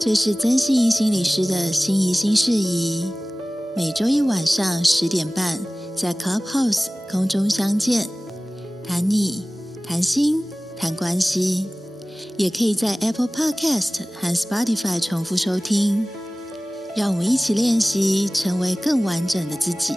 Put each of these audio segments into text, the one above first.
这是曾心怡心理师的心怡心事宜，每周一晚上十点半在 Clubhouse 空中相见，谈你谈心谈关系，也可以在 Apple Podcast 和 Spotify 重复收听。让我们一起练习成为更完整的自己。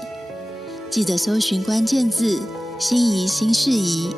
记得搜寻关键字“心怡心事宜”。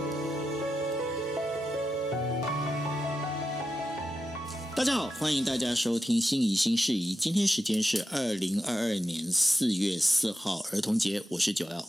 欢迎大家收听《心怡心事宜》。今天时间是二零二二年四月四号，儿童节。我是九耀，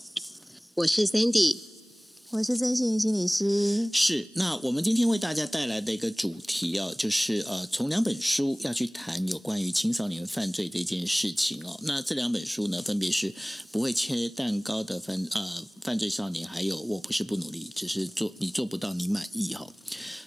我是 Sandy，我是曾心怡心理师。是，那我们今天为大家带来的一个主题哦，就是呃，从两本书要去谈有关于青少年犯罪这件事情哦。那这两本书呢，分别是《不会切蛋糕的犯呃犯罪少年》，还有《我不是不努力，只是做你做不到你满意》哈、哦。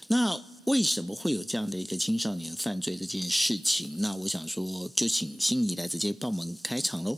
那为什么会有这样的一个青少年犯罪这件事情？那我想说，就请心仪来直接帮我们开场喽。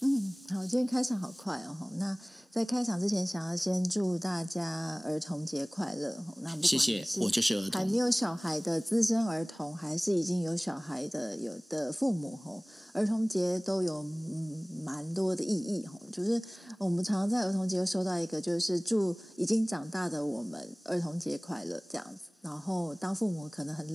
嗯，好，今天开场好快哦。那在开场之前，想要先祝大家儿童节快乐。那不谢谢，我就是儿童。还没有小孩的资深儿童，还是已经有小孩的有的父母吼，儿童节都有嗯蛮多的意义吼。就是我们常常在儿童节收到一个，就是祝已经长大的我们儿童节快乐这样子。然后当父母可能很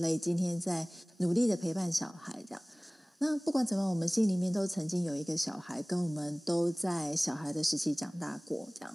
累，今天在努力的陪伴小孩这样。那不管怎么，我们心里面都曾经有一个小孩，跟我们都在小孩的时期长大过这样。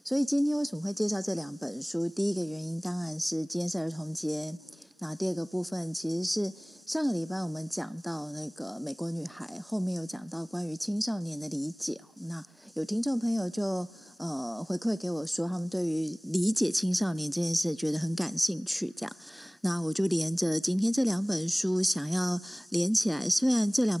所以今天为什么会介绍这两本书？第一个原因当然是今天是儿童节。那第二个部分其实是上个礼拜我们讲到那个美国女孩，后面有讲到关于青少年的理解。那有听众朋友就。呃，回馈给我说，他们对于理解青少年这件事觉得很感兴趣。这样，那我就连着今天这两本书想要连起来。虽然这两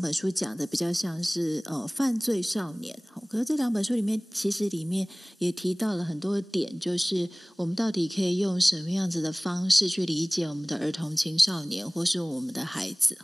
本书讲的比较像是呃犯罪少年，可是这两本书里面其实里面也提到了很多点，就是我们到底可以用什么样子的方式去理解我们的儿童青少年，或是我们的孩子。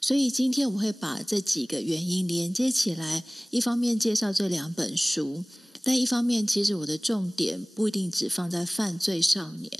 所以今天我会把这几个原因连接起来，一方面介绍这两本书。但一方面，其实我的重点不一定只放在犯罪少年，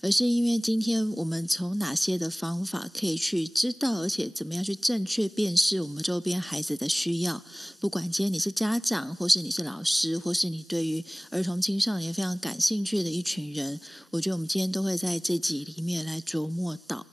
而是因为今天我们从哪些的方法可以去知道，而且怎么样去正确辨识我们周边孩子的需要。不管今天你是家长，或是你是老师，或是你对于儿童青少年非常感兴趣的一群人，我觉得我们今天都会在这集里面来琢磨到。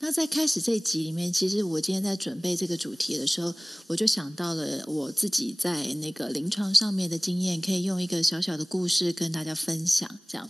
那在开始这一集里面，其实我今天在准备这个主题的时候，我就想到了我自己在那个临床上面的经验，可以用一个小小的故事跟大家分享。这样，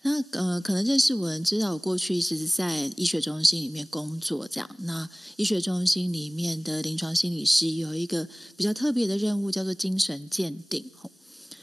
那呃，可能认识我人知道，我过去一直在医学中心里面工作。这样，那医学中心里面的临床心理师有一个比较特别的任务，叫做精神鉴定。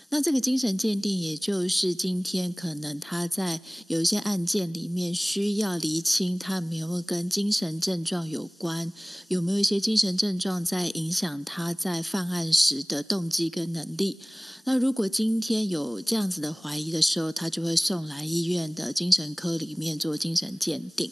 那这个精神鉴定，也就是今天可能他在有一些案件里面需要厘清他有没有跟精神症状有关，有没有一些精神症状在影响他在犯案时的动机跟能力。那如果今天有这样子的怀疑的时候，他就会送来医院的精神科里面做精神鉴定。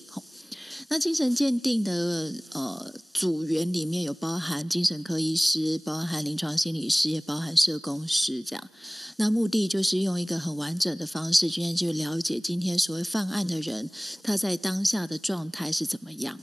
那精神鉴定的呃组员里面有包含精神科医师，包含临床心理师，也包含社工师这样。那目的就是用一个很完整的方式，今天去了解今天所谓犯案的人他在当下的状态是怎么样。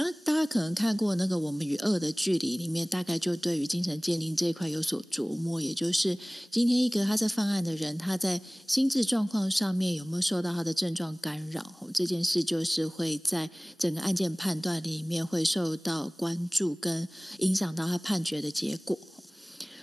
那大家可能看过那个《我们与恶的距离》里面，大概就对于精神鉴定这一块有所琢磨，也就是今天一个他在犯案的人，他在心智状况上面有没有受到他的症状干扰？这件事就是会在整个案件判断里面会受到关注，跟影响到他判决的结果。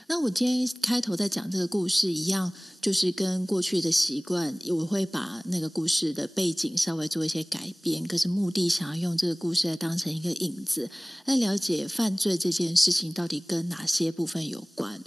那我今天开头在讲这个故事一样，就是跟过去的习惯，我会把那个故事的背景稍微做一些改变，可是目的想要用这个故事来当成一个引子，来了解犯罪这件事情到底跟哪些部分有关。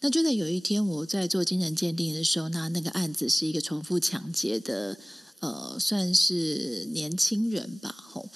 那就在有一天我在做精神鉴定的时候，那那个案子是一个重复抢劫的，呃，算是年轻人吧，吼，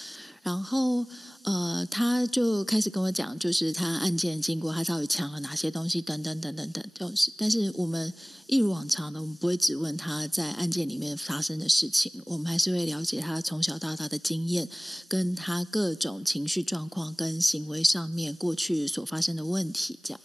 然后。呃，他就开始跟我讲，就是他案件经过，他到底抢了哪些东西，等等等等等，就是。但是我们一如往常的，我们不会只问他在案件里面发生的事情，我们还是会了解他从小到大的经验，跟他各种情绪状况跟行为上面过去所发生的问题，这样。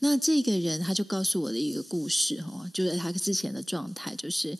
那这个人他就告诉我的一个故事，哈，就是他之前的状态，就是。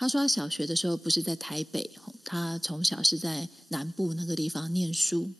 他说他小学的时候不是在台北，他从小是在南部那个地方念书。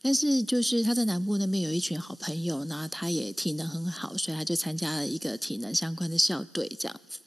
但是就是他在南部那边有一群好朋友，然后他也体能很好，所以他就参加了一个体能相关的校队这样子。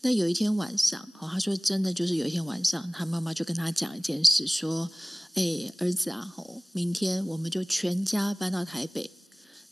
那有一天晚上，哦，他说真的就是有一天晚上，他妈妈就跟他讲一件事，说：“哎，儿子啊，吼，明天我们就全家搬到台北，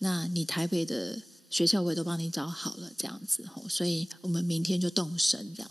那你台北的学校我也都帮你找好了，这样子，吼，所以我们明天就动身这样。”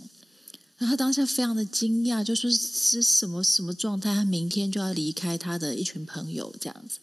然后他当下非常的惊讶，就说是什么什么状态？他明天就要离开他的一群朋友这样子。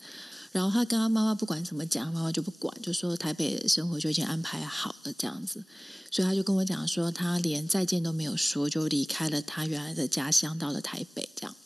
然后他跟他妈妈不管怎么讲，妈妈就不管，就说台北生活就已经安排好了这样子。所以他就跟我讲说，他连再见都没有说，就离开了他原来的家乡，到了台北这样。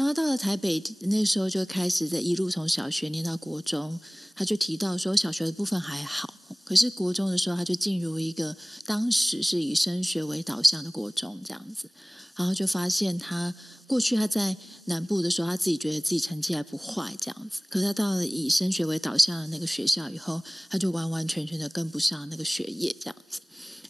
然后到了台北，那时候就开始在一路从小学念到国中。他就提到说，小学的部分还好，可是国中的时候，他就进入一个当时是以升学为导向的国中这样子。然后就发现他过去他在南部的时候，他自己觉得自己成绩还不坏这样子。可是他到了以升学为导向的那个学校以后，他就完完全全的跟不上那个学业这样子。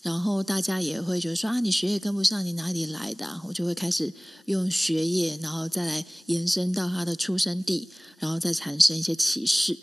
然后大家也会觉得说啊，你学业跟不上，你哪里来的？我就会开始用学业，然后再来延伸到他的出生地，然后再产生一些歧视。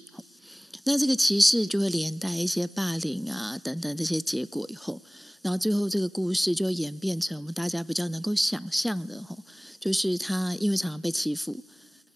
那这个歧视就会连带一些霸凌啊等等这些结果以后，然后最后这个故事就演变成我们大家比较能够想象的吼，就是他因为常常被欺负，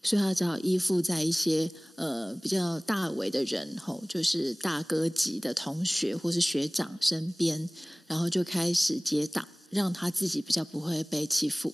所以他只好依附在一些呃比较大尾的人吼，就是大哥级的同学或是学长身边。然后就开始结党，让他自己比较不会被欺负。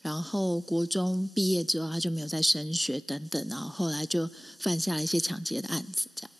然后国中毕业之后，他就没有再升学等等。然后后来就犯下了一些抢劫的案子，这样。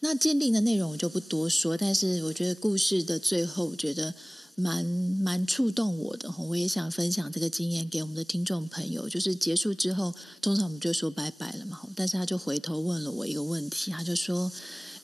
那鉴定的内容我就不多说，但是我觉得故事的最后，我觉得蛮蛮触动我的。我也想分享这个经验给我们的听众朋友。就是结束之后，通常我们就说拜拜了嘛。但是他就回头问了我一个问题，他就说。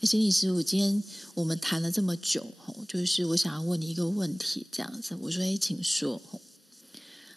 心理师，傅今天我们谈了这么久，就是我想要问你一个问题，这样子。我说：“哎，请说。”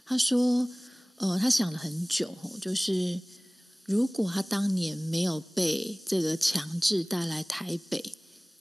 他说：“呃，他想了很久，就是如果他当年没有被这个强制带来台北，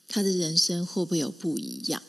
他的人生会不会有不一样？”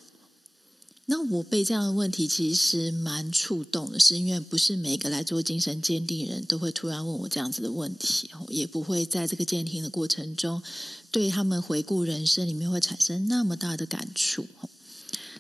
那我被这样的问题其实蛮触动的，是因为不是每个来做精神鉴定人都会突然问我这样子的问题，也不会在这个鉴定的过程中对他们回顾人生里面会产生那么大的感触。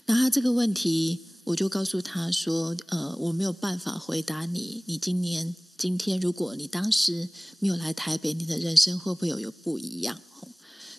那他这个问题，我就告诉他说：“呃，我没有办法回答你。你今年今天，如果你当时没有来台北，你的人生会不会有有不一样？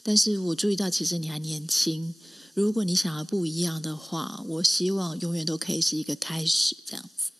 但是我注意到，其实你还年轻。”如果你想要不一样的话，我希望永远都可以是一个开始这样子。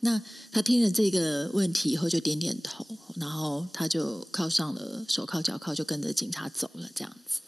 那他听了这个问题以后，就点点头，然后他就铐上了手铐脚铐，就跟着警察走了这样子。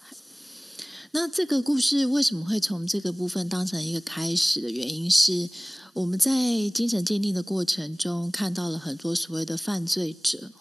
那这个故事为什么会从这个部分当成一个开始的原因是，我们在精神鉴定的过程中看到了很多所谓的犯罪者。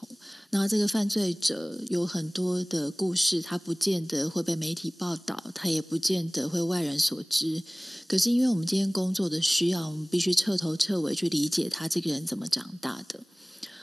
然后这个犯罪者有很多的故事，他不见得会被媒体报道，他也不见得会外人所知。可是因为我们今天工作的需要，我们必须彻头彻尾去理解他这个人怎么长大的。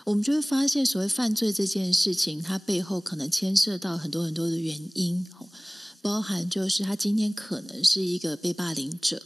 我们就会发现，所谓犯罪这件事情，它背后可能牵涉到很多很多的原因，包含就是他今天可能是一个被霸凌者，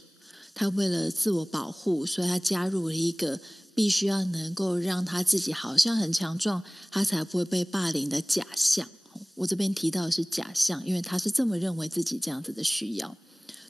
他为了自我保护，所以他加入了一个。必须要能够让他自己好像很强壮，他才不会被霸凌的假象。我这边提到的是假象，因为他是这么认为自己这样子的需要。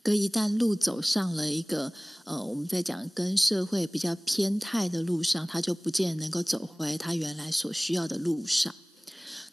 可一旦路走上了一个呃，我们在讲跟社会比较偏态的路上，他就不见能够走回他原来所需要的路上。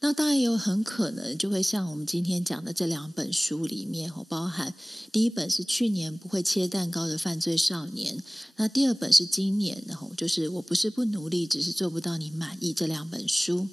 那当然也有很可能就会像我们今天讲的这两本书里面，包含第一本是去年不会切蛋糕的犯罪少年，那第二本是今年，然后就是我不是不努力，只是做不到你满意这两本书。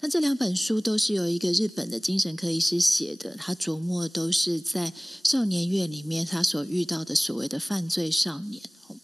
那这两本书都是由一个日本的精神科医师写的，他琢磨都是在少年院里面他所遇到的所谓的犯罪少年。哦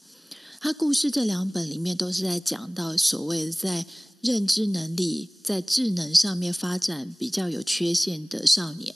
他故事这两本里面都是在讲到所谓的在。认知能力在智能上面发展比较有缺陷的少年，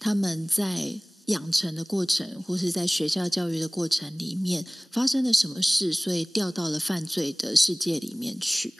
他们在养成的过程，或是在学校教育的过程里面发生了什么事，所以掉到了犯罪的世界里面去。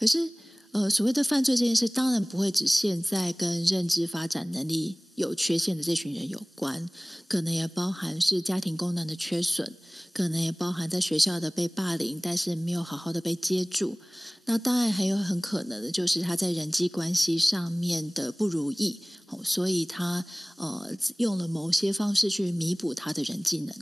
可是，呃，所谓的犯罪这件事，当然不会只限在跟认知发展能力有缺陷的这群人有关，可能也包含是家庭功能的缺损。可能也包含在学校的被霸凌，但是没有好好的被接住。那当然还有很可能的就是他在人际关系上面的不如意，所以他呃用了某些方式去弥补他的人际能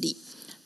力。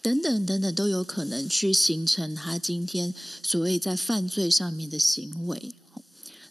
等等等等，都有可能去形成他今天所谓在犯罪上面的行为。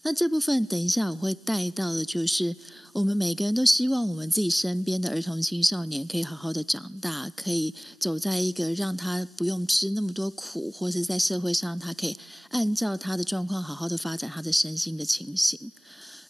那这部分等一下我会带到的，就是我们每个人都希望我们自己身边的儿童青少年可以好好的长大，可以走在一个让他不用吃那么多苦，或者在社会上他可以按照他的状况好好的发展他的身心的情形。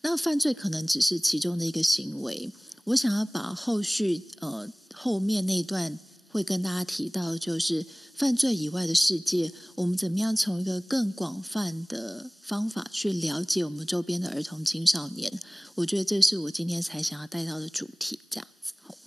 那犯罪可能只是其中的一个行为。我想要把后续呃后面那段。会跟大家提到，就是犯罪以外的世界，我们怎么样从一个更广泛的方法去了解我们周边的儿童青少年？我觉得这是我今天才想要带到的主题。这样子，好，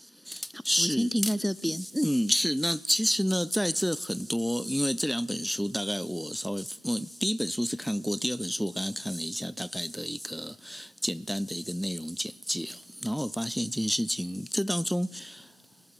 我先停在这边。嗯，是。那其实呢，在这很多，因为这两本书，大概我稍微，我第一本书是看过，第二本书我刚刚看了一下，大概的一个简单的一个内容简介，然后我发现一件事情，这当中。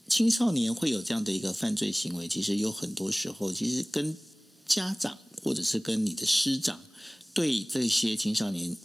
青少年会有这样的一个犯罪行为，其实有很多时候，其实跟家长或者是跟你的师长对这些青少年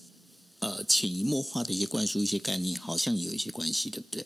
呃潜移默化的一些灌输一些概念，好像有一些关系，对不对？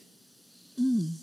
嗯，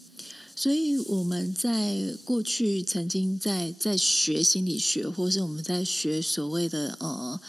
所以我们在过去曾经在在学心理学，或是我们在学所谓的呃。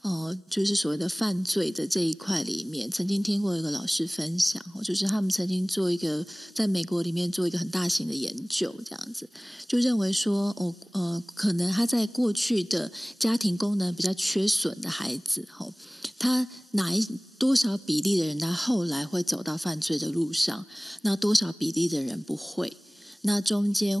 哦，就是所谓的犯罪的这一块里面，曾经听过一个老师分享，就是他们曾经做一个在美国里面做一个很大型的研究，这样子就认为说，哦，呃，可能他在过去的家庭功能比较缺损的孩子，哦，他哪一多少比例的人，他后来会走到犯罪的路上，那多少比例的人不会？那中间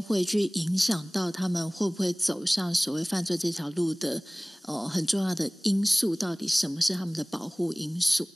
会去影响到他们会不会走上所谓犯罪这条路的，呃，很重要的因素，到底什么是他们的保护因素？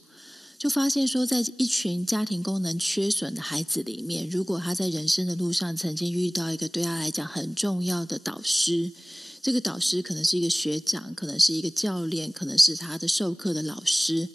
就发现说，在一群家庭功能缺损的孩子里面，如果他在人生的路上曾经遇到一个对他来讲很重要的导师，这个导师可能是一个学长，可能是一个教练，可能是他的授课的老师。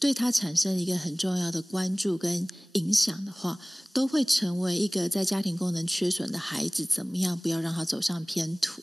对他产生一个很重要的关注跟影响的话，都会成为一个在家庭功能缺损的孩子，怎么样不要让他走上偏途？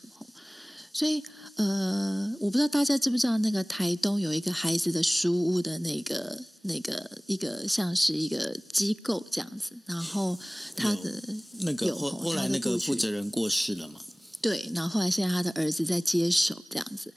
所以，呃，我不知道大家知不知道，那个台东有一个孩子的书屋的那个那个一个像是一个机构这样子，然后他的那个后后来那个负责人过世了嘛？对，然后后来现在他的儿子在接手这样子。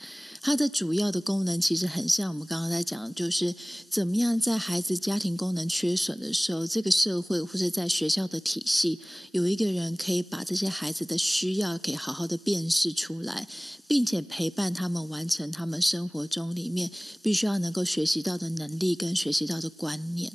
它的主要的功能其实很像我们刚刚在讲，就是怎么样在孩子家庭功能缺损的时候，这个社会或者在学校的体系，有一个人可以把这些孩子的需要给好好的辨识出来，并且陪伴他们完成他们生活中里面必须要能够学习到的能力跟学习到的观念。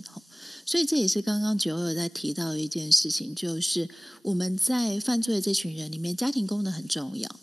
所以这也是刚刚九二在提到的一件事情，就是我们在犯罪这群人里面，家庭功能很重要。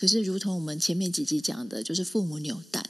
可是，如同我们前面几集讲的，就是父母扭蛋，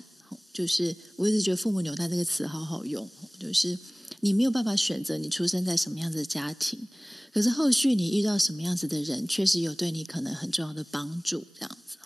就是我一直觉得“父母扭蛋”这个词好好用，就是你没有办法选择你出生在什么样子的家庭，可是后续你遇到什么样子的人，确实有对你可能很重要的帮助，这样子。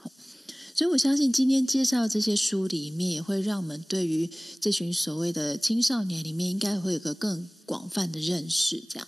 所以我相信今天介绍这些书里面，也会让我们对于这群所谓的青少年里面，应该会有个更广泛的认识。这样，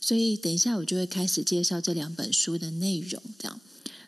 所以等一下我就会开始介绍这两本书的内容，这样。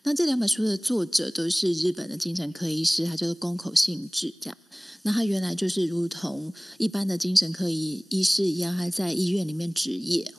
那这两本书的作者都是日本的精神科医师，他叫做宫口信治，这样。那他原来就是如同一般的精神科医医师一样，他在医院里面执业。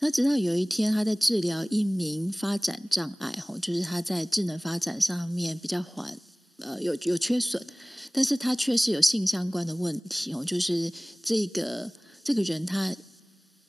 那直到有一天，他在治疗一名发展障碍，就是他在智能发展上面比较缓，呃，有有缺损，但是他却是有性相关的问题，哦，就是这个这个人他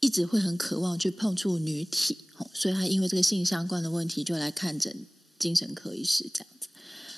一直会很渴望去碰触女体。所以他因为这个性相关的问题，就来看诊精神科医师这样子。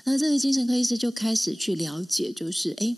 那这个精神科医师就开始去了解，就是哎，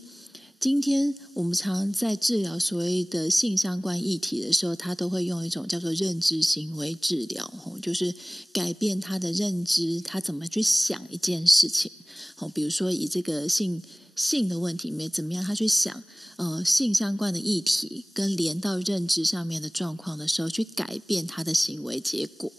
今天我们常在治疗所谓的性相关议题的时候，他都会用一种叫做认知行为治疗，就是改变他的认知，他怎么去想一件事情。好，比如说以这个性性的问题里面怎么样，他去想。呃，性相关的议题跟连到认知上面的状况的时候，去改变他的行为结果。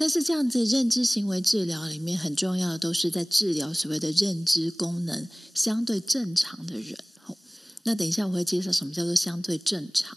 但是这样子认知行为治疗里面很重要的，都是在治疗所谓的认知功能相对正常的人。那等一下我会介绍什么叫做相对正常。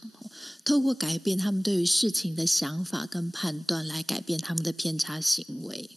透过改变他们对于事情的想法跟判断，来改变他们的偏差行为。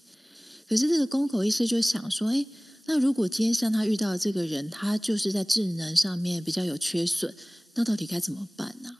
可是这个公口医师就想说，哎，那如果今天像他遇到的这个人，他就是在智能上面比较有缺损，那到底该怎么办呢？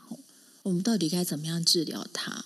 我们到底该怎么样治疗他？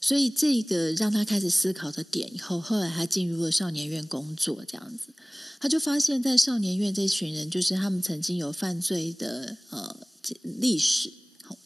所以这个让他开始思考的点以后，后来他进入了少年院工作，这样子，他就发现，在少年院这群人，就是他们曾经有犯罪的呃历史，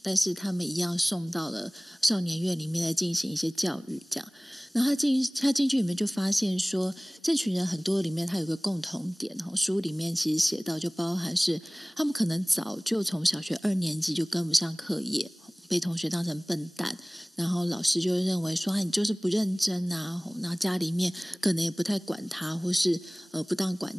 但是他们一样送到了少年院里面来进行一些教育，这样。然后他进他进去里面就发现说，这群人很多里面他有个共同点哈，书里面其实写到就包含是他们可能早就从小学二年级就跟不上课业，被同学当成笨蛋，然后老师就认为说，你就是不认真啊，然后家里面可能也不太管他，或是呃不当管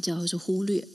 教，或是忽略。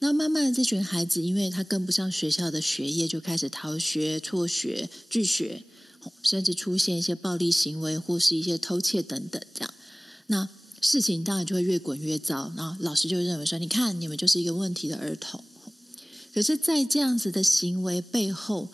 那慢慢的这群孩子，因为他跟不上学校的学业，就开始逃学、辍学、拒学。甚至出现一些暴力行为，或是一些偷窃等等，这样，那事情当然就会越滚越糟。然后老师就认为说：“你看，你们就是一个问题的儿童。”可是，在这样子的行为背后，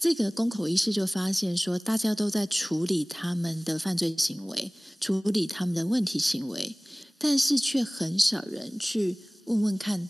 这个宫口医师就发现说，大家都在处理他们的犯罪行为，处理他们的问题行为，但是却很少人去问问看，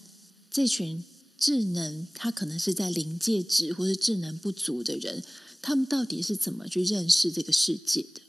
这群智能他可能是在临界值或是智能不足的人。他们到底是怎么去认识这个世界的？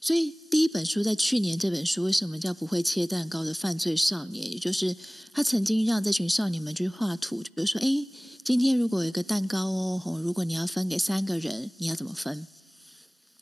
所以第一本书在去年这本书为什么叫不会切蛋糕的犯罪少年？也就是他曾经让这群少年们去画图，就比如说，哎，今天如果有一个蛋糕哦，如果你要分给三个人，你要怎么分？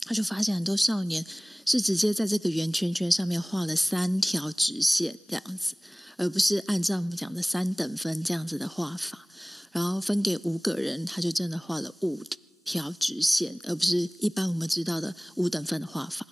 他就发现很多少年是直接在这个圆圈圈上面画了三条直线这样子，而不是按照我们讲的三等分这样子的画法。然后分给五个人，他就真的画了五条直线，而不是一般我们知道的五等分的画法。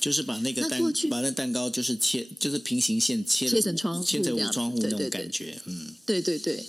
就是把那个蛋，那把那蛋糕就是切，就是平行线切切成窗户，切成窗户那种感觉。嗯，对对对。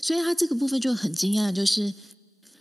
所以他这个部分就很惊讶，就是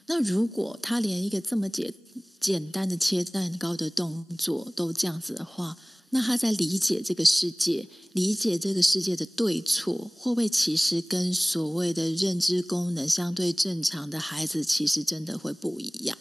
那如果他连一个这么简简单的切蛋糕的动作都这样子的话。那他在理解这个世界，理解这个世界的对错，会不会其实跟所谓的认知功能相对正常的孩子，其实真的会不一样？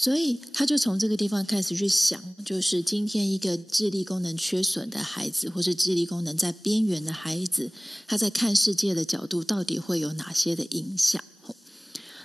所以他就从这个地方开始去想，就是今天一个智力功能缺损的孩子，或是智力功能在边缘的孩子，他在看世界的角度到底会有哪些的影响？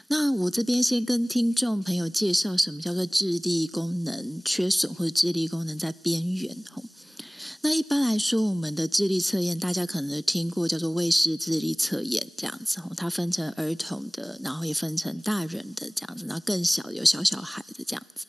那我这边先跟听众朋友介绍什么叫做智力功能缺损或者智力功能在边缘。那一般来说，我们的智力测验大家可能听过，叫做魏氏智力测验这样子。它分成儿童的，然后也分成大人的这样子，然后更小有小小孩的这样子。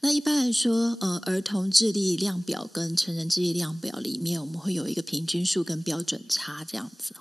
那一般来说，呃，儿童智力量表跟成人智力量表里面，我们会有一个平均数跟标准差这样子。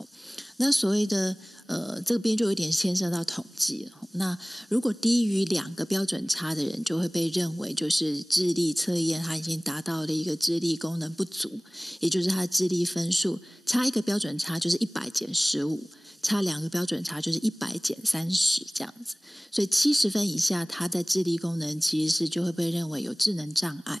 那所谓的呃，这边就有点牵涉到统计了。那如果低于两个标准差的人，就会被认为就是智力测验他已经达到了一个智力功能不足，也就是他的智力分数差一个标准差就是一百减十五，差两个标准差就是一百减三十这样子。所以七十分以下，他在智力功能其实是就会被认为有智能障碍。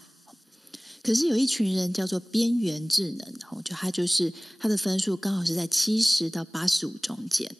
可是有一群人叫做边缘智能，就他就是他的分数刚好是在七十到八十五中间。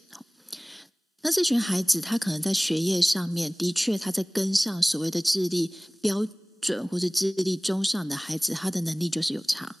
那这群孩子他可能在学业上面的确他在跟上所谓的智力标准或者智力中上的孩子，他的能力就是有差。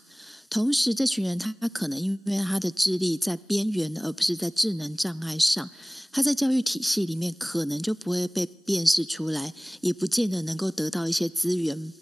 同时，这群人他可能因为他的智力在边缘，而不是在智能障碍上，他在教育体系里面可能就不会被辨识出来，也不见得能够得到一些资源。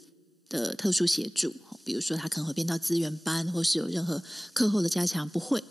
的特殊协助，比如说他可能会变到资源班，或是有任何课后的加强，不会。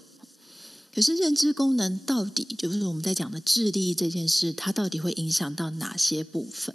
可是认知功能到底就是我们在讲的智力这件事，它到底会影响到哪些部分？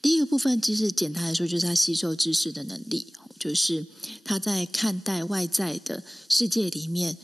第一个部分其实简单来说，就是他吸收知识的能力，就是他在看待外在的世界里面。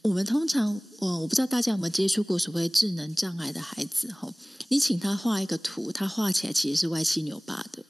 我们通常，我我不知道大家有没有接触过所谓智能障碍的孩子，哈，你请他画一个图，他画起来其实是歪七扭八的。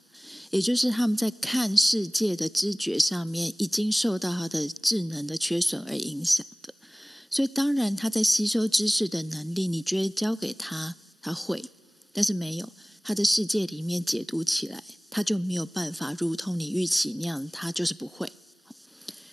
也就是他们在看世界的知觉上面，已经受到他的智能的缺损而影响的。所以当然他在吸收知识的能力，你觉得交给他他会，但是没有他的世界里面解读起来，他就没有办法如同你预期那样，他就是不会。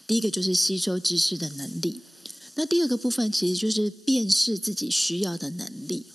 第一个就是吸收知识的能力，那第二个部分其实就是辨识自己需要的能力。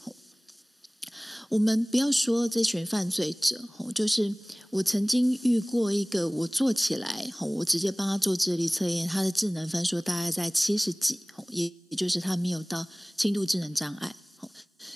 我们不要说这群犯罪者，就是。我曾经遇过一个，我做起来，我直接帮他做智力测验，他的智能分数大概在七十几，也也就是他没有到轻度智能障碍。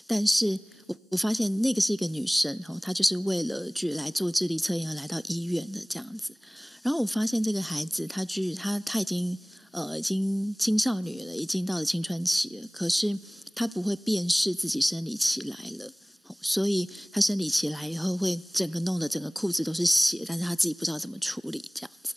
但是我我发现那个是一个女生，她就是为了去来做智力测验而来到医院的这样子。然后我发现这个孩子，他就是他他已经呃已经青少女了，已经到了青春期了，可是他不会辨识自己生理期来了。所以他生理期来以后，会整个弄得整个裤子都是血，但是他自己不知道怎么处理这样子。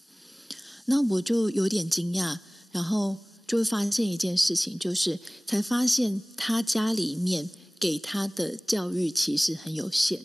那我就有点惊讶，然后就会发现一件事情，就是才发现他家里面给他的教育其实很有限，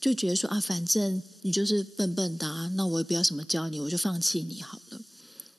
就觉得说啊，反正你就是笨笨的，那我也不要什么教你，我就放弃你好了。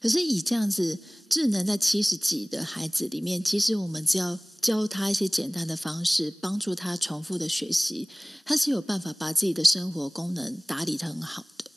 可是以这样子智能在七十几的孩子里面，其实我们只要教他一些简单的方式，帮助他重复的学习，他是有办法把自己的生活功能打理得很好的。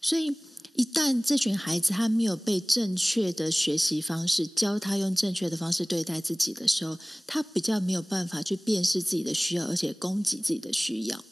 所以，一旦这群孩子他没有被正确的学习方式教他用正确的方式对待自己的时候，他比较没有办法去辨识自己的需要，而且供给自己的需要。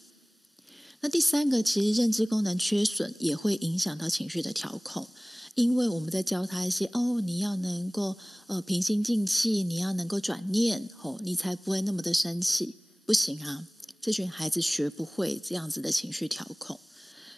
那第三个，其实认知功能缺损也会影响到情绪的调控。因为我们在教他一些哦，你要能够呃平心静气，你要能够转念哦，你才不会那么的生气。不行啊，这群孩子学不会这样子的情绪调控，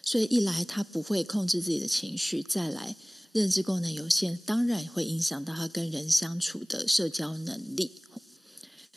所以一来他不会控制自己的情绪，再来认知功能有限，当然会影响到他跟人相处的社交能力。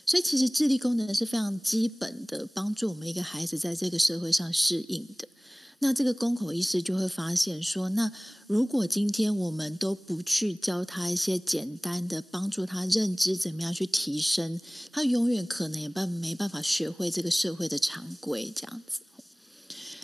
所以其实智力功能是非常基本的，帮助我们一个孩子在这个社会上适应的。那这个公口医师就会发现说，那如果今天我们都不去教他一些简单的帮助他认知怎么样去提升，他永远可能也办没办法学会这个社会的常规这样子。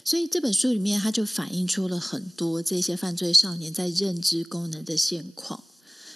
所以这本书里面，他就反映出了很多这些犯罪少年在认知功能的现况，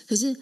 可是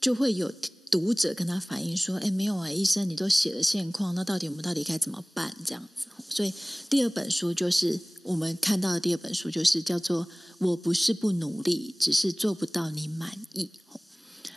就会有读者跟他反映说：“哎，没有啊，医生，你都写了现况，那到底我们到底该怎么办？”这样子。所以第二本书就是。我们看到的第二本书就是叫做《我不是不努力，只是做不到你满意》。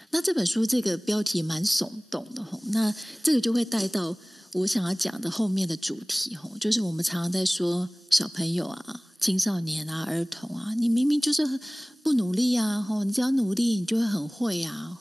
那这本书这个标题蛮耸动的吼，那这个就会带到我想要讲的后面的主题吼，就是我们常常在说小朋友啊、青少年啊、儿童啊，你明明就是不努力啊，你只要努力，你就会很会啊。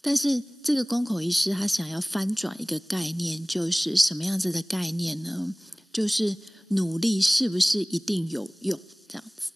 但是这个公口医师他想要翻转一个概念，就是什么样子的概念呢？就是。努力是不是一定有用？这样子，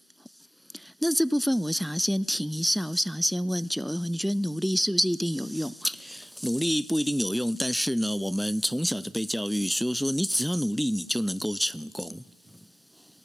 那这部分我想要先停一下。我想要先问九二，你觉得努力是不是一定有用啊？努力不一定有用，但是呢，我们从小就被教育，所以说你只要努力，你就能够成功。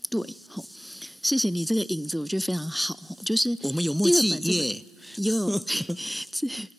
对，好，谢谢你这个影子，我觉得非常好。就是我们有默契耶，有。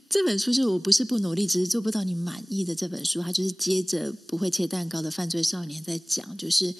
这本书是我不是不努力，只是做不到你满意的这本书，它就是接着不会切蛋糕的犯罪少年在讲，就是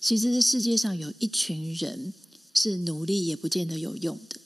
其实这世界上有一群人是努力也不见得有用的，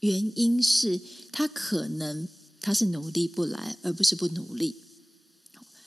原因是他可能他是努力不来，而不是不努力，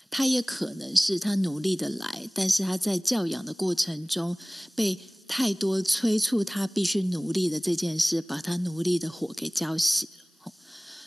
他也可能是他努力的来，但是他在教养的过程中被太多催促他必须努力的这件事，把他努力的火给浇熄了。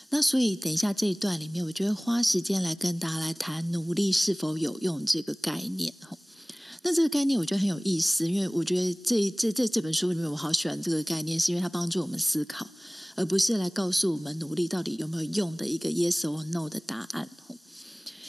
那所以，等一下这一段里面，我觉得花时间来跟大家来谈努力是否有用这个概念。那这个概念我觉得很有意思，因为我觉得这这这这本书里面，我好喜欢这个概念，是因为它帮助我们思考，而不是来告诉我们努力到底有没有用的一个 yes or no 的答案。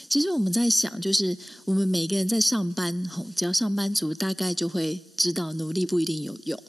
其实我们在想，就是我们每个人在上班，只要上班族，大概就会知道努力不一定有用。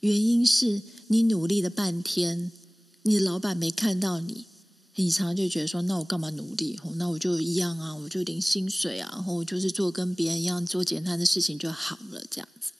原因是你努力了半天。你的老板没看到你，你常常就觉得说：“那我干嘛努力？那我就一样啊，我就领薪水啊，然后我就是做跟别人一样做简单的事情就好了，这样子。”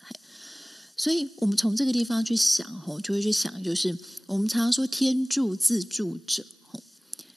所以，我们从这个地方去想，吼，就会去想，就是我们常常说“天助自助者”，吼，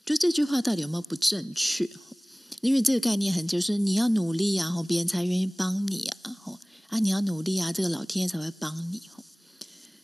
就这句话到底有没有不正确？因为这个概念很就是你要努力啊，吼，别人才愿意帮你啊，吼啊，你要努力啊，这个老天爷才会帮你。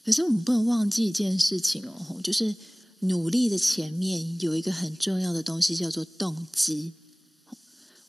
可是我们不能忘记一件事情哦，就是努力的前面有一个很重要的东西，叫做动机。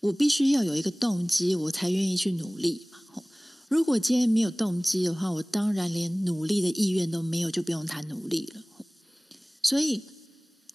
我必须要有一个动机，我才愿意去努力。如果今天没有动机的话，我当然连努力的意愿都没有，就不用谈努力了。所以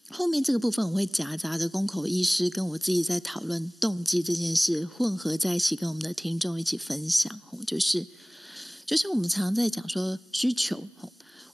后面这个部分，我会夹杂着公口医师跟我自己在讨论动机这件事，混合在一起，跟我们的听众一起分享。就是就是我们常常在讲说需求，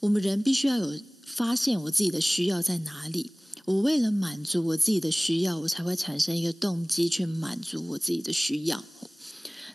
我们人必须要有发现我自己的需要在哪里。我为了满足我自己的需要，我才会产生一个动机去满足我自己的需要。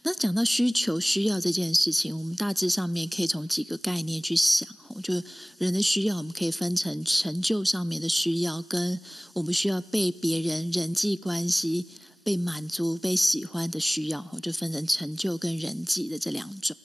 那讲到需求、需要这件事情，我们大致上面可以从几个概念去想。就人的需要，我们可以分成成就上面的需要，跟我们需要被别人人际关系被满足、被喜欢的需要，就分成成就跟人际的这两种。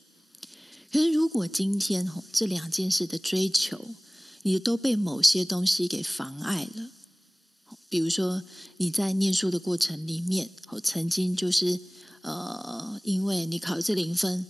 可是，如果今天这两件事的追求，你都被某些东西给妨碍了，比如说你在念书的过程里面，曾经就是呃，因为你考了这零分，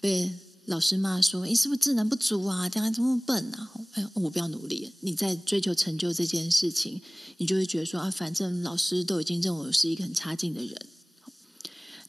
被老师骂说：“你是不是智能不足啊？这样这么笨啊？”哎，我不要努力。你在追求成就这件事情，你就会觉得说啊，反正老师都已经认为我是一个很差劲的人。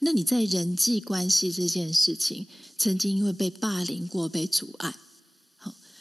那你在人际关系这件事情，曾经因为被霸凌过、被阻碍，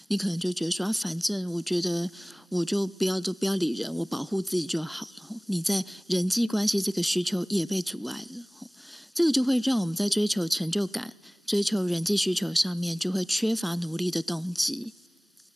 你可能就觉得说啊，反正我觉得我就不要都不要理人，我保护自己就好了。你在人际关系这个需求也被阻碍了，这个就会让我们在追求成就感、追求人际需求上面就会缺乏努力的动机。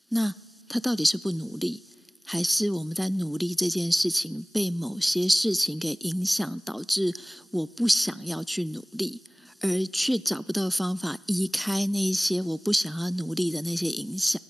那他到底是不努力？还是我们在努力这件事情被某些事情给影响，导致我不想要去努力，而却找不到方法移开那些我不想要努力的那些影响。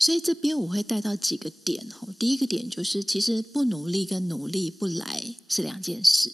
所以这边我会带到几个点。第一个点就是，其实不努力跟努力不来是两件事。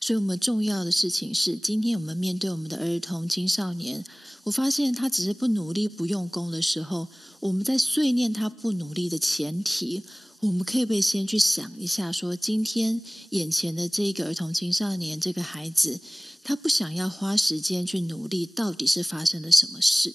所以我们重要的事情是，今天我们面对我们的儿童、青少年，我发现他只是不努力、不用功的时候，我们在碎念他不努力的前提，我们可以不先去想一下，说今天眼前的这个儿童、青少年这个孩子，他不想要花时间去努力，到底是发生了什么事，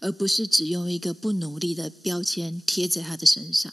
而不是只用一个不努力的标签贴在他的身上。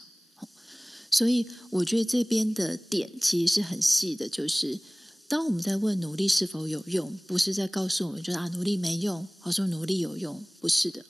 所以我觉得这边的点其实是很细的，就是。当我们在问努力是否有用，不是在告诉我们，就是啊，努力没用，或说努力有用，不是的，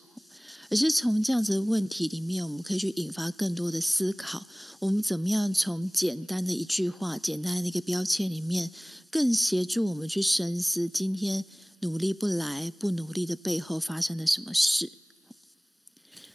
而是从这样子的问题里面，我们可以去引发更多的思考。我们怎么样从简单的一句话、简单的一个标签里面，更协助我们去深思，今天努力不来、不努力的背后发生了什么事？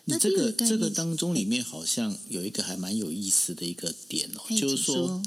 那这个这个当中里面好像有一个还蛮有意思的一个点哦，就是说。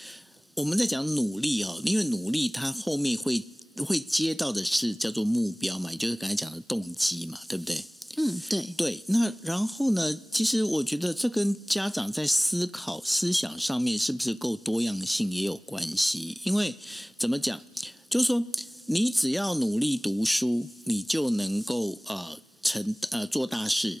我们在讲努力哦，因为努力它后面会会接到的是叫做目标嘛，也就是刚才讲的动机嘛，对不对？嗯，对对。那然后呢，其实我觉得这跟家长在思考思想上面是不是够多样性也有关系。因为怎么讲，就是说你只要努力读书，你就能够呃成呃做大事，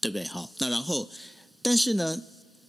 对不对？好，那然后但是呢？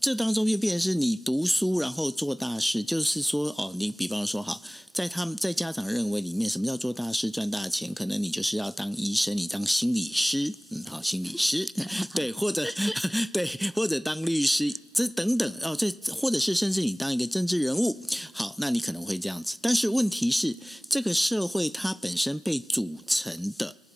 这当中就变成是你读书，然后做大事，就是说，哦，你比方说，好，在他们在家长认为里面，什么叫做大事赚大钱？可能你就是要当医生，你当心理师，嗯，好，心理师，对，或者 对，或者当律师，这等等，哦，这或者是甚至你当一个政治人物，好，那你可能会这样子。但是问题是，这个社会它本身被组成的，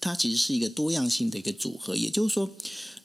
它其实是一个多样性的一个组合，也就是说。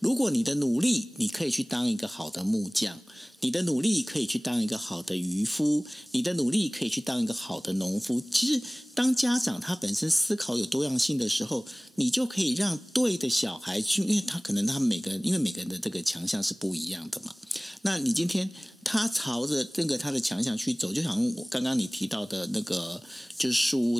如果你的努力，你可以去当一个好的木匠；你的努力可以去当一个好的渔夫；你的努力可以去当一个好的农夫。其实，当家长他本身思考有多样性的时候，你就可以让对的小孩去，因为他可能他每个人，因为每个人的这个强项是不一样的嘛。那你今天他朝着这个他的强项去走，就像我刚刚你提到的那个，就是树屋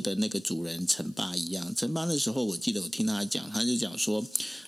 的那个主人陈爸一样。陈爸那时候，我记得我听他讲，他就讲说。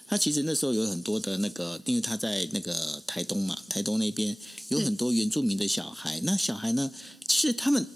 他其实那时候有很多的那个，因为他在那个台东嘛，台东那边有很多原住民的小孩。那小孩呢，其实他们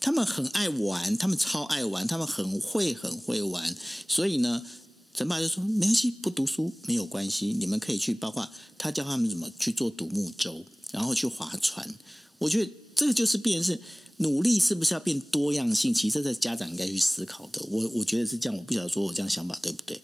他们很爱玩，他们超爱玩，他们很会很会玩。所以呢，陈爸就说没关系，不读书没有关系，你们可以去。包括他教他们怎么去做独木舟，然后去划船。我觉得这个就是变成是努力，是不是要变多样性？其实这家长应该去思考的。我我觉得是这样，我不晓得说我这样想法对不对？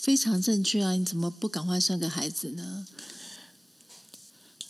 非常正确啊！你怎么不赶快生个孩子呢？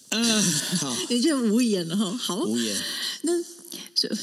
嗯，好，你就无言了哈。好，无言。那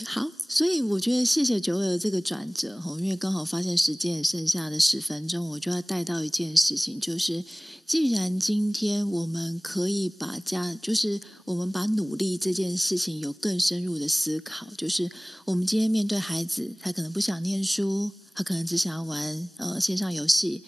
好，所以我觉得谢谢九尾的这个转折哈，因为刚好发现时间也剩下的十分钟，我就要带到一件事情，就是既然今天我们可以把家，就是我们把努力这件事情有更深入的思考，就是我们今天面对孩子，他可能不想念书。他可能只想要玩呃线上游戏，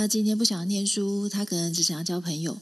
他今天不想念书，他可能只想要交朋友。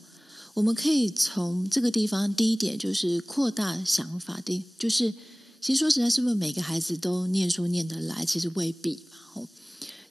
我们可以从这个地方，第一点就是扩大想法，第就是其实说实在，是不是每个孩子都念书念得来？其实未必。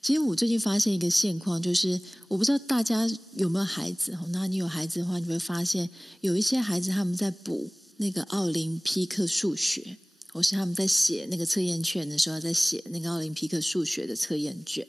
其实我最近发现一个现况，就是我不知道大家有没有孩子，那你有孩子的话，你会发现有一些孩子他们在补那个奥林匹克数学。或是他们在写那个测验卷的时候，在写那个奥林匹克数学的测验卷。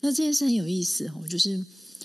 那这件事很有意思哦，就是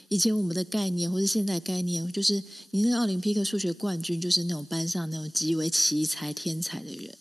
以前我们的概念，或是现在概念，就是你那个奥林匹克数学冠军，就是那种班上那种极为奇才天才的人。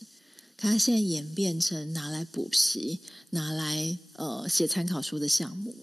他现在演变成拿来补习、拿来呃写参考书的项目，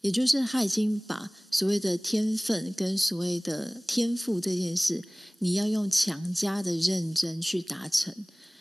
也就是他已经把所谓的天分跟所谓的天赋这件事，你要用强加的认真去达成。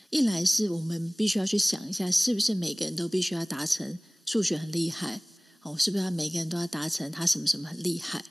一来是我们必须要去想一下，是不是每个人都必须要达成数学很厉害？哦，是不是他每个人都要达成他什么什么很厉害？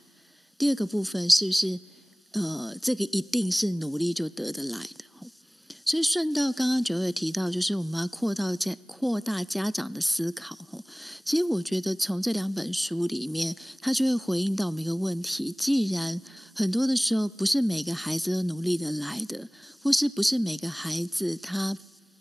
第二个部分是不是呃，这个一定是努力就得得来的？所以顺道刚刚九月提到，就是我们要扩大家扩大家长的思考。其实我觉得从这两本书里面，他就会回应到我们一个问题：既然很多的时候不是每个孩子都努力得来的。或是不是每个孩子他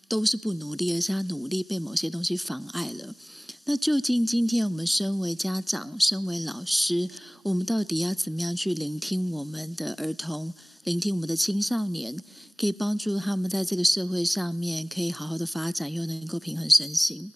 都是不努力，而是他努力被某些东西妨碍了。那究竟今天我们身为家长、身为老师，我们到底要怎么样去聆听我们的儿童，聆听我们的青少年，可以帮助他们在这个社会上面可以好好的发展，又能够平衡身心？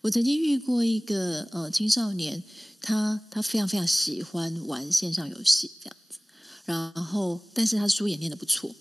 我曾经遇过一个呃青少年，他他非常非常喜欢玩线上游戏这样子，然后但是他书也念得不错。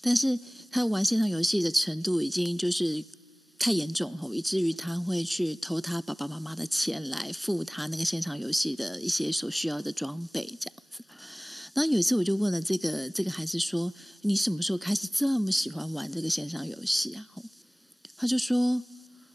但是他玩线上游戏的程度已经就是太严重吼，以至于他会去偷他爸爸妈妈的钱来付他那个线上游戏的一些所需要的装备这样子。然后有一次我就问了这个这个孩子说：“你什么时候开始这么喜欢玩这个线上游戏啊？”他就说：“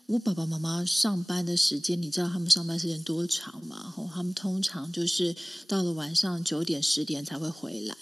我爸爸妈妈上班的时间，你知道他们上班时间多长吗？吼，他们通常就是到了晚上九点十点才会回来。”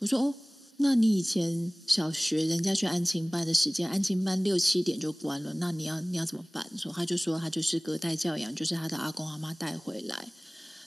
我说：“哦。”那你以前小学人家去安亲班的时间，安亲班六七点就关了，那你要你要怎么办？说他就说他就是隔代教养，就是他的阿公阿妈带回来。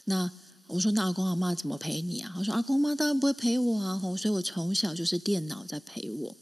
那我说那阿公阿妈怎么陪你啊？他说阿公妈当然不会陪我啊，所以我从小就是电脑在陪我，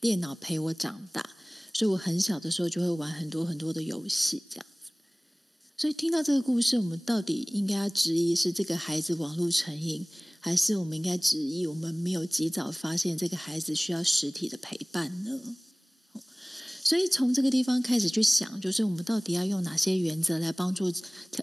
电脑陪我长大，所以我很小的时候就会玩很多很多的游戏这样。所以听到这个故事，我们到底应该要质疑是这个孩子网络成瘾？还是我们应该质疑，我们没有及早发现这个孩子需要实体的陪伴呢？所以从这个地方开始去想，就是我们到底要用哪些原则来帮助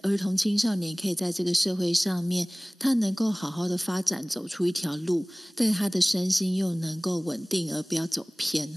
儿童青少年，可以在这个社会上面，他能够好好的发展，走出一条路，但他的身心又能够稳定，而不要走偏。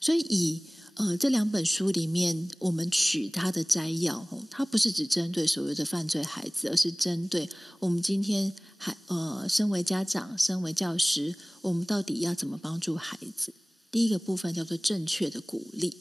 所以以。呃，这两本书里面，我们取它的摘要，它不是只针对所谓的犯罪孩子，而是针对我们今天还呃，身为家长、身为教师，我们到底要怎么帮助孩子？第一个部分叫做正确的鼓励。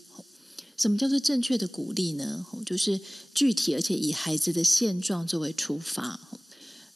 什么叫做正确的鼓励呢？就是具体而且以孩子的现状作为出发。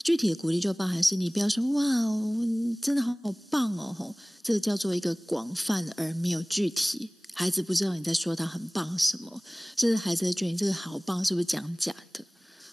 具体的鼓励就包含是你不要说哇哦，真的好好棒哦，这个叫做一个广泛而没有具体。孩子不知道你在说他很棒什么，甚至孩子觉得你这个好棒，是不是讲假的？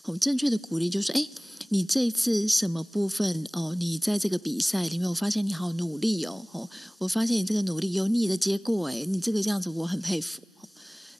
我们正确的鼓励就是：哎，你这一次什么部分哦？你在这个比赛里面，我发现你好努力哦，哦，我发现你这个努力有你的结果，哎，你这个这样子我很佩服。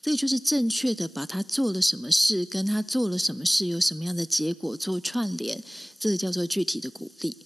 这个就是正确的把他做了什么事，跟他做了什么事有什么样的结果做串联，这个叫做具体的鼓励。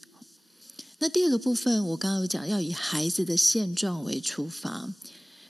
那第二个部分，我刚刚有讲，要以孩子的现状为出发。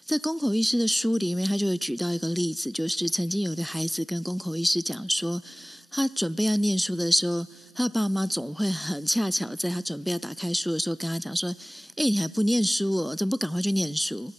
在宫口医师的书里面，他就会举到一个例子，就是曾经有个孩子跟宫口医师讲说，他准备要念书的时候，他的爸妈总会很恰巧在他准备要打开书的时候，跟他讲说：“哎，你还不念书哦？怎么不赶快去念书？”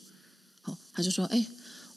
好，他就说：“哎，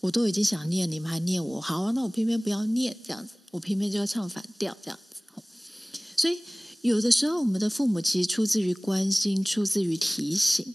我都已经想念，你们还念我？好啊，那我偏偏不要念，这样子，我偏偏就要唱反调，这样子。”所以，有的时候我们的父母其实出自于关心，出自于提醒。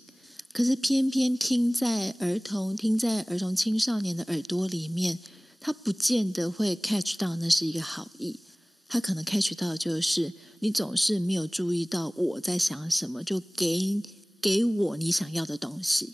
可是偏偏听在儿童、听在儿童青少年的耳朵里面，他不见得会 catch 到那是一个好意。他可能 catch 到就是你总是没有注意到我在想什么，就给给我你想要的东西。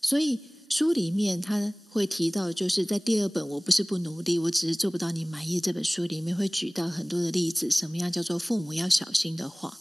所以书里面他会提到，就是在第二本《我不是不努力，我只是做不到你满意》这本书里面会举到很多的例子，什么样叫做父母要小心的话，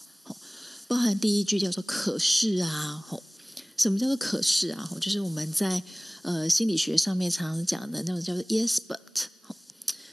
包含第一句叫做“可是啊”，什么叫做“可是啊”？就是我们在呃心理学上面常常讲的那种叫做 “yes but”。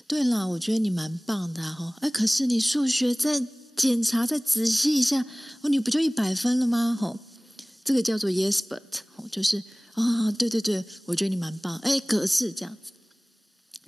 对了，我觉得你蛮棒的哈，哎，可是你数学再检查再仔细一下，哦，你不就一百分了吗？吼，这个叫做 “yes but”，就是。啊、哦，对对对，我觉得你蛮棒。哎，可是这样子，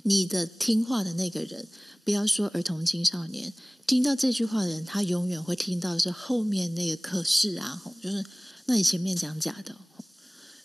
你的听话的那个人，不要说儿童青少年，听到这句话的人，他永远会听到是后面那个可是啊，就是那你前面讲假的，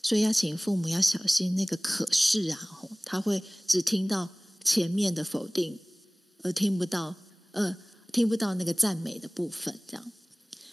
所以要请父母要小心那个可是啊，他会只听到前面的否定，而听不到呃听不到那个赞美的部分。这样，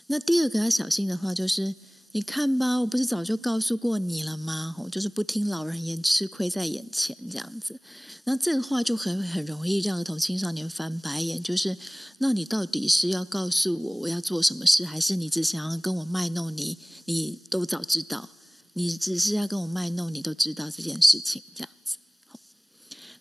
那第二个要小心的话就是。你看吧，我不是早就告诉过你了吗？我就是不听老人言，吃亏在眼前这样子。那这个话就很很容易让儿童青少年翻白眼，就是那你到底是要告诉我我要做什么事，还是你只想要跟我卖弄你？你都早知道，你只是要跟我卖弄，你都知道这件事情这样子。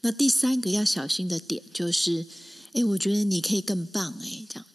那第三个要小心的点就是，哎，我觉得你可以更棒，哎，这样。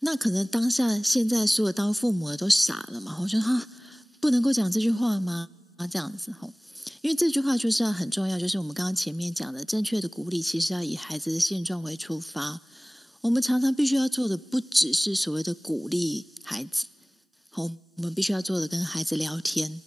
那可能当下现在所有当父母的都傻了嘛？我说哈，不能够讲这句话吗？啊，这样子吼，因为这句话就是要很重要，就是我们刚刚前面讲的正确的鼓励，其实要以孩子的现状为出发。我们常常必须要做的，不只是所谓的鼓励孩子，好，我们必须要做的跟孩子聊天，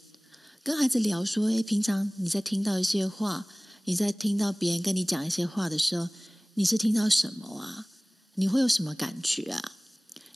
跟孩子聊说，诶，平常你在听到一些话，你在听到别人跟你讲一些话的时候，你是听到什么啊？你会有什么感觉啊？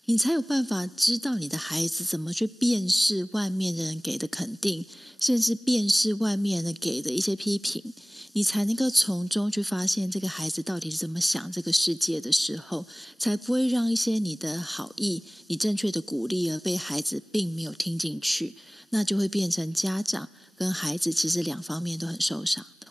你才有办法知道你的孩子怎么去辨识外面的人给的肯定，甚至辨识外面的给的一些批评，你才能够从中去发现这个孩子到底是怎么想这个世界的时候，才不会让一些你的好意、你正确的鼓励而被孩子并没有听进去，那就会变成家长跟孩子其实两方面都很受伤的。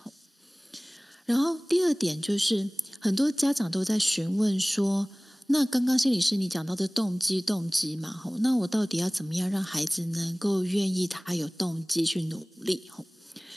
然后第二点就是，很多家长都在询问说。那刚刚心理师你讲到的动机，动机嘛，吼，那我到底要怎么样让孩子能够愿意他有动机去努力？吼，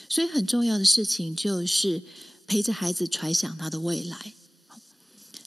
所以很重要的事情就是陪着孩子揣想他的未来。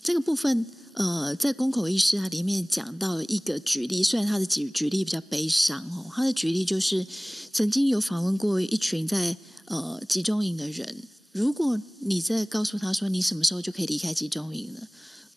这个部分，呃，在公口医师他里面讲到一个举例，虽然他的举举例比较悲伤，哦，他的举例就是曾经有访问过一群在呃集中营的人，如果你在告诉他说你什么时候就可以离开集中营了。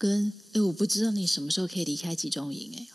跟哎，我不知道你什么时候可以离开集中营，哎，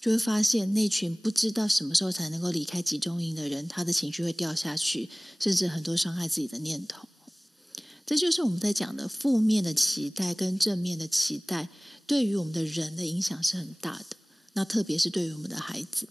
就会发现那群不知道什么时候才能够离开集中营的人，他的情绪会掉下去，甚至很多伤害自己的念头。这就是我们在讲的负面的期待跟正面的期待，对于我们的人的影响是很大的。那特别是对于我们的孩子，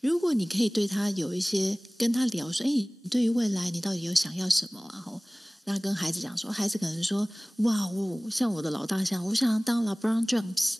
如果你可以对他有一些跟他聊说，哎，你对于未来你到底有想要什么啊？那跟孩子讲说，孩子可能说：“哇，哦像我的老大像，我想要当 LeBron James，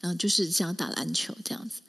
然后就是想打篮球这样子。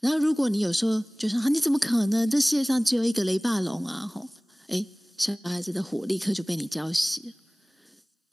然后如果你有时候就说，你怎么可能？这世界上只有一个雷霸龙啊！吼，哎，小孩子的火立刻就被你浇熄。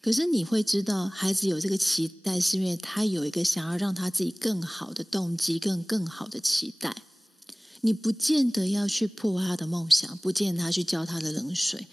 可是你会知道，孩子有这个期待，是因为他有一个想要让他自己更好的动机，更更好的期待。你不见得要去破坏他的梦想，不见得他去浇他的冷水。”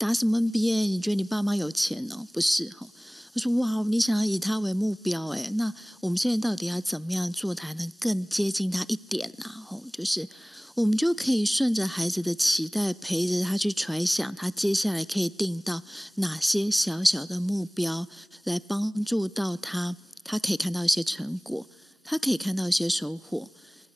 打什么 NBA？你觉得你爸妈有钱哦？不是哈。我说哇，你想要以他为目标哎？那我们现在到底要怎么样做才能更接近他一点呢？吼，就是我们就可以顺着孩子的期待，陪着他去揣想，他接下来可以定到哪些小小的目标，来帮助到他，他可以看到一些成果，他可以看到一些收获。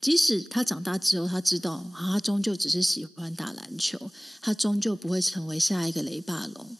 即使他长大之后，他知道他终究只是喜欢打篮球，他终究不会成为下一个雷霸龙。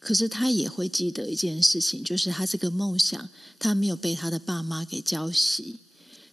可是他也会记得一件事情，就是他这个梦想，他没有被他的爸妈给浇熄。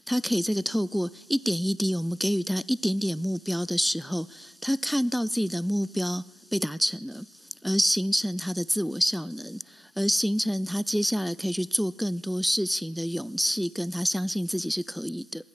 他可以这个透过一点一滴，我们给予他一点点目标的时候，他看到自己的目标被达成了，而形成他的自我效能，而形成他接下来可以去做更多事情的勇气，跟他相信自己是可以的。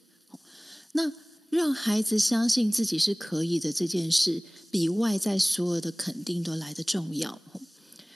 那让孩子相信自己是可以的这件事，比外在所有的肯定都来得重要。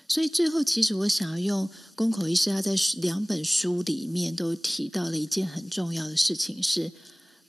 所以最后，其实我想要用公口医师他在两本书里面都提到了一件很重要的事情，是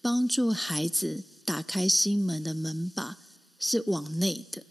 帮助孩子打开心门的门把是往内的。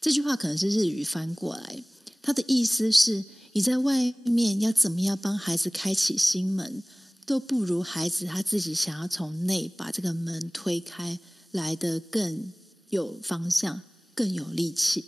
这句话可能是日语翻过来，他的意思是：你在外面要怎么样帮孩子开启心门，都不如孩子他自己想要从内把这个门推开来的更有方向、更有力气。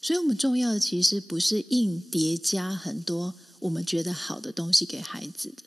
所以，我们重要的其实不是硬叠加很多我们觉得好的东西给孩子的，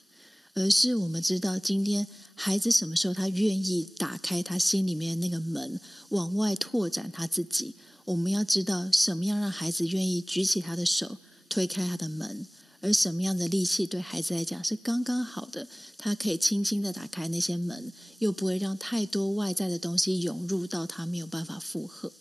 而是我们知道今天孩子什么时候他愿意打开他心里面那个门，往外拓展他自己。我们要知道什么样让孩子愿意举起他的手，推开他的门，而什么样的力气对孩子来讲是刚刚好的，他可以轻轻的打开那些门，又不会让太多外在的东西涌入到他没有办法负荷。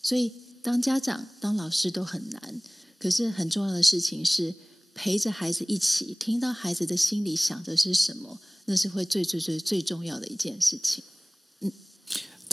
所以，当家长、当老师都很难，可是很重要的事情是陪着孩子一起，听到孩子的心里想的是什么，那是会最最最最重要的一件事情。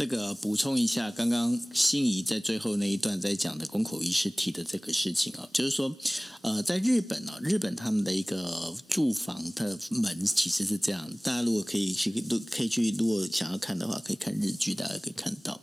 这个补充一下，刚刚心仪在最后那一段在讲的宫口医师提的这个事情啊，就是说，呃，在日本啊，日本他们的一个住房的门其实是这样，大家如果可以去，都可以去，如果想要看的话，可以看日剧，大家可以看到，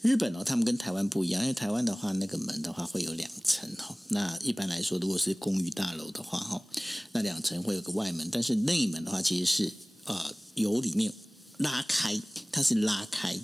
日本哦，他们跟台湾不一样，因为台湾的话，那个门的话会有两层哈，那一般来说，如果是公寓大楼的话哈，那两层会有个外门，但是内门的话其实是呃由里面拉开，它是拉开。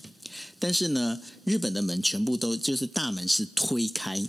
但是呢，日本的门全部都就是大门是推开，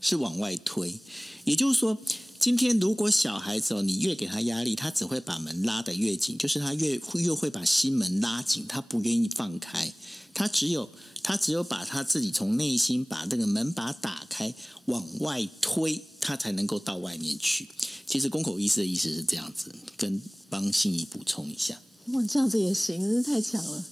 是往外推。也就是说，今天如果小孩子哦，你越给他压力，他只会把门拉得越紧，就是他越越会把心门拉紧，他不愿意放开。他只有他只有把他自己从内心把这个门把打开，往外推，他才能够到外面去。其实宫口医师的意思是这样子，跟帮心怡补充一下。哇，这样子也行，真是太强了。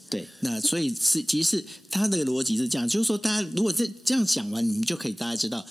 对，那所以是其实是他的逻辑是这样，就是说，大家如果这这样讲完，你们就可以大家知道，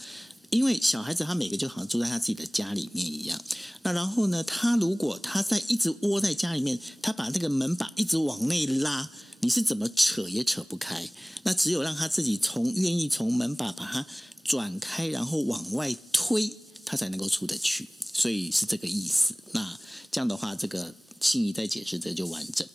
因为小孩子他每个就好像住在他自己的家里面一样。那然后呢，他如果他在一直窝在家里面，他把那个门把一直往内拉，你是怎么扯也扯不开。那只有让他自己从愿意从门把把它转开，然后往外推，他才能够出得去。所以是这个意思。那这样的话，这个。心怡再解释这就完整，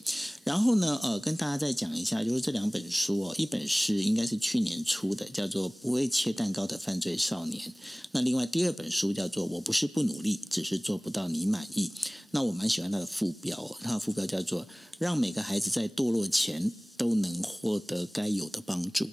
然后呢，呃，跟大家再讲一下，就是这两本书哦，一本是应该是去年出的，叫做《不会切蛋糕的犯罪少年》，那另外第二本书叫做《我不是不努力，只是做不到你满意》。那我蛮喜欢它的副标哦，它的副标叫做“让每个孩子在堕落前都能获得该有的帮助”。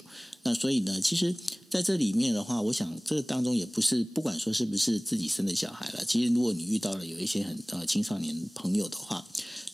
那所以呢，其实在这里面的话，我想这个当中也不是不管说是不是自己生的小孩了。其实如果你遇到了有一些很呃青少年朋友的话，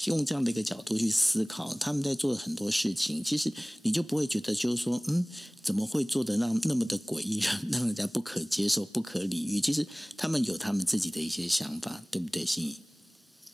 用这样的一个角度去思考，他们在做很多事情，其实你就不会觉得就是说，嗯，怎么会做得让那么的诡异，让人家不可接受、不可理喻？其实他们有他们自己的一些想法，对不对，心怡？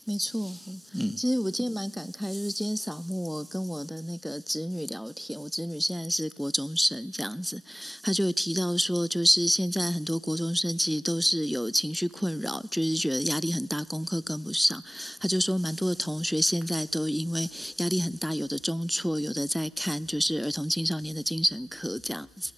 没错，嗯，其实我今天蛮感慨，就是今天扫墓，我跟我的那个侄女聊天，我侄女现在是国中生这样子，她就有提到说，就是现在很多国中生其实都是有情绪困扰，就是觉得压力很大，功课跟不上。她就说，蛮多的同学现在都因为压力很大，有的中辍，有的在看就是儿童青少年的精神科这样子。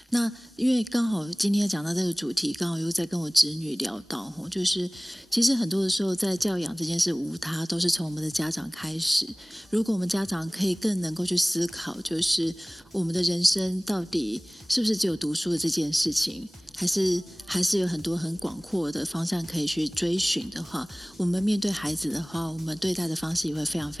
那因为刚好今天讲到这个主题，刚好又在跟我侄女聊到，就是其实很多的时候在教养这件事无他，都是从我们的家长开始。如果我们家长可以更能够去思考，就是我们的人生到底是不是只有读书的这件事情，还是还是有很多很广阔的方向可以去追寻的话，我们面对孩子的话，我们对待的方式也会非常非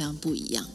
常不一样。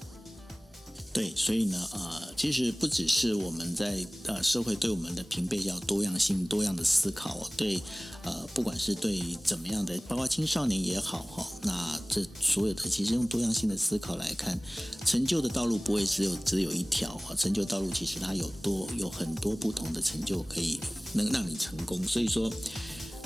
对，所以呢，呃，其实不只是我们在呃社会对我们的评倍要多样性、多样的思考，对，呃，不管是对怎么样的，包括青少年也好哈，那这所有的其实用多样性的思考来看，成就的道路不会只有只有一条哈，成就道路其实它有多有很多不同的成就可以能让你成功，所以说。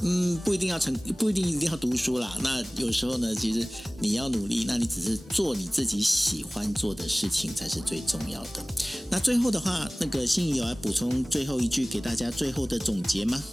嗯，不一定要成，不一定一定要读书啦。那有时候呢，其实你要努力，那你只是做你自己喜欢做的事情才是最重要的。那最后的话，那个心怡有来补充最后一句给大家最后的总结吗？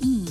嗯，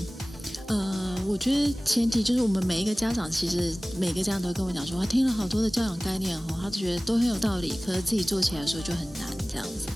呃，我觉得前提就是我们每一个家长，其实每个家长都会跟我讲说，他听了好多的教养概念哦，他就觉得都很有道理，可是自己做起来的时候就很难这样子。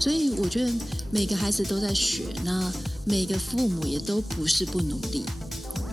所以我觉得每个孩子都在学，那每个父母也都不是不努力，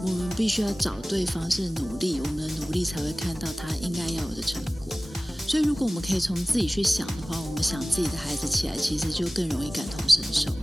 我们必须要找对方是努力，我们的努力才会看到他应该要有的成果。所以如果我们可以从自己去想的话，我们想自己的孩子起来，其实就更容易感同身受了。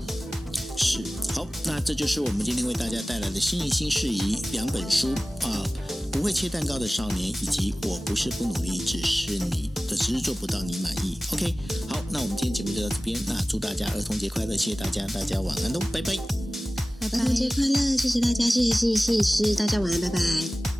好，那这就是我们今天为大家带来的新艺新事宜两本书啊，不会切蛋糕的少年，以及我不是不努力，只是你的只是做不到你满意。OK，好，那我们今天节目就到这边，那祝大家儿童节快乐，谢谢大家，大家晚安喽，拜拜。儿童节快乐，谢谢大家，谢谢谢谢谢谢，大家晚安，拜拜。